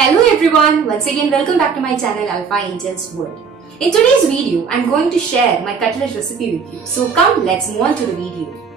Hello everyone, once again welcome back to my channel Alpha Angels World. In today's video, I'm going to share my cutlet recipe with you. So come, let's move on to the video.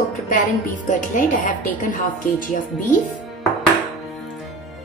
For preparing beef cutlet, I have taken half kg of beef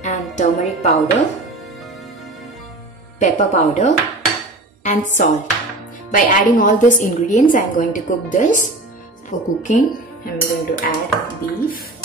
and turmeric powder, pepper powder and salt. By adding all these ingredients, I am going to cook this. For cooking, I am going to add beef.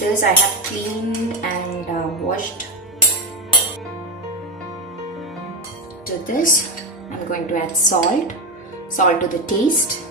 This I have cleaned and uh, washed to this I'm going to add salt salt to the taste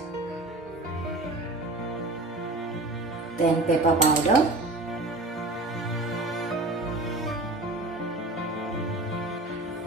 then pepper powder.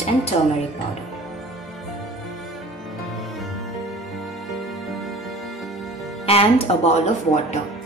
And turmeric powder. And a bowl of water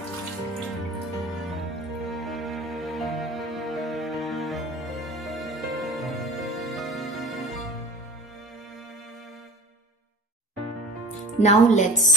Now let's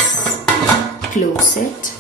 close it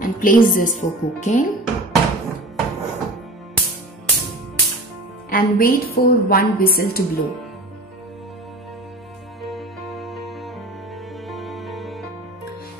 and place this for cooking and wait for one whistle to blow.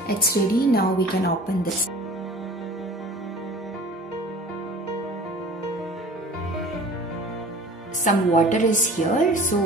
It's ready now we can open this. Some water is here so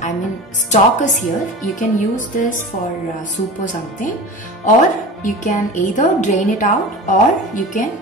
I mean stock is here. You can use this for uh, soup or something or you can either drain it out or you can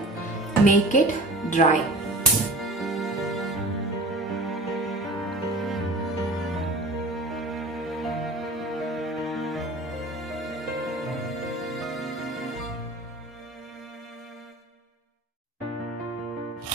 make it dry.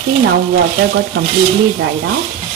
See now water got completely dried out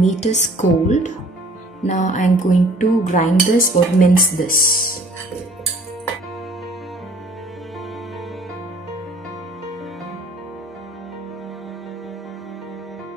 meat is cold. Now I am going to grind this or mince this.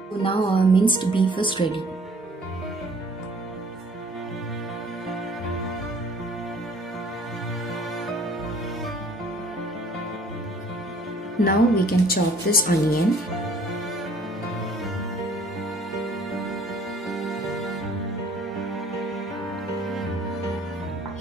So now our minced beef is ready. Now we can chop this onion.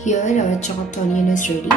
Here our chopped onion is ready.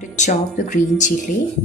To chop the green chili.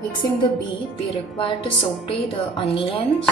Mixing the beef, we require to saute the onions,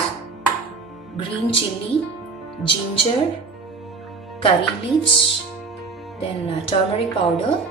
green chili, ginger, curry leaves, then uh, turmeric powder,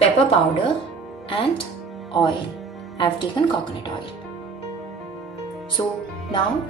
pepper powder and oil. I have taken coconut oil. So now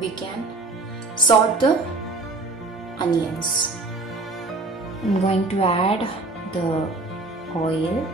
we can sort the onions. I'm going to add the oil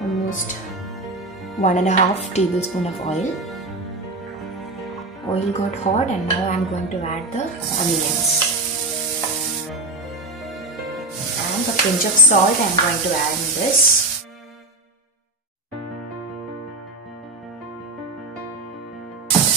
almost one and a half tablespoon of oil. Oil got hot and now I'm going to add the onions. And a pinch of salt I'm going to add in this.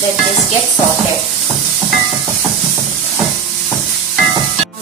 Let this get sorted.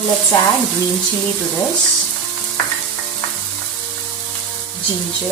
Let's add green chili to this, ginger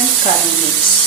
and curry leaves.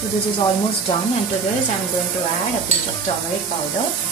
So this is almost done and to this I am going to add a pinch of turmeric powder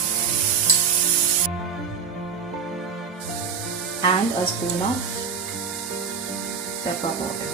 and a spoon of pepper powder.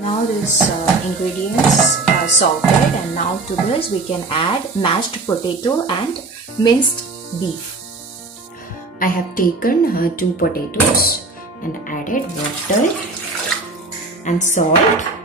Now this uh, ingredients are salted and now to this we can add mashed potato and minced beef. I have taken uh, two potatoes and added water and salt.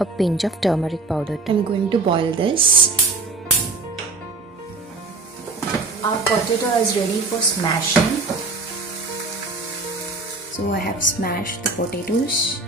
A pinch of turmeric powder. I'm going to boil this. Our potato is ready for smashing. So I have smashed the potatoes.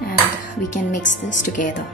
And we can mix this together.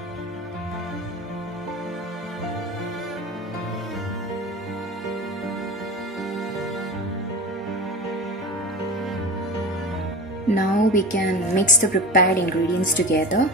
Now we can mix the prepared ingredients together.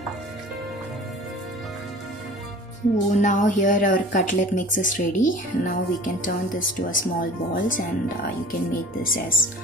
So now here our cutlet mix is ready. Now we can turn this to a small balls and uh, you can make this as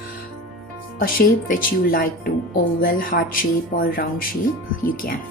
a shape which you like to oval, heart shape or round shape you can.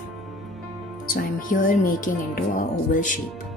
So I'm here making into a oval shape.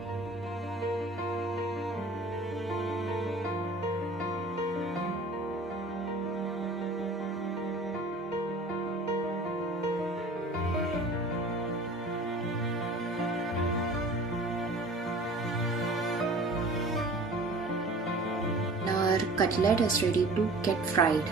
Our cutlet is ready to get fried.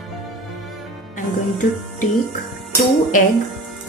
I'm going to take two egg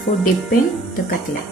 for dipping the cutlet.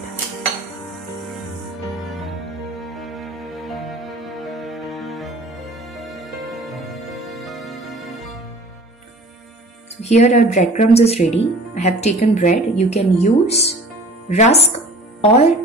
So here our breadcrumbs is ready. I have taken bread. You can use rusk or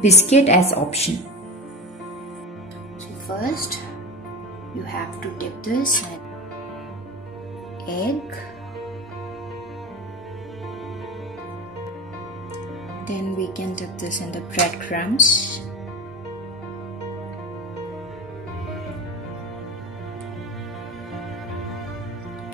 biscuit as option. So first you have to this egg. Then we can dip this in the breadcrumbs.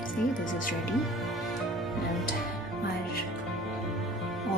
See this is ready. And our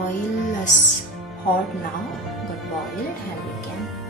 oil is hot now got boiled and we can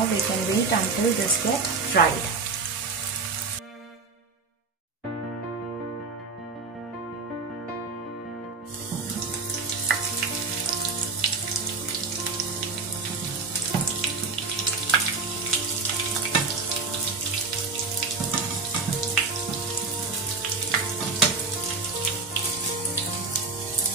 Now we can wait until this get fried.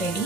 Ready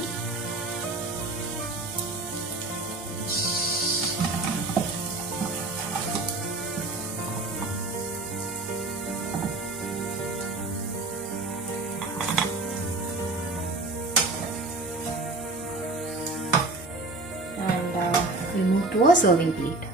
and uh, we move to a serving plate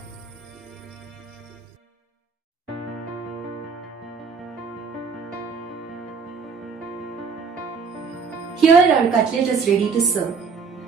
our cutlet is ready to serve.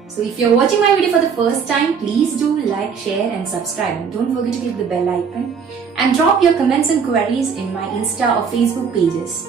So if you're watching my video for the first time, please do like, share and subscribe. And don't forget to click the bell icon and drop your comments and queries in my Insta or Facebook pages.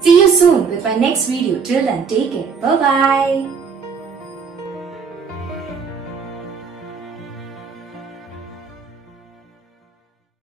See you soon with my next video. Till then, take care. Bye-bye.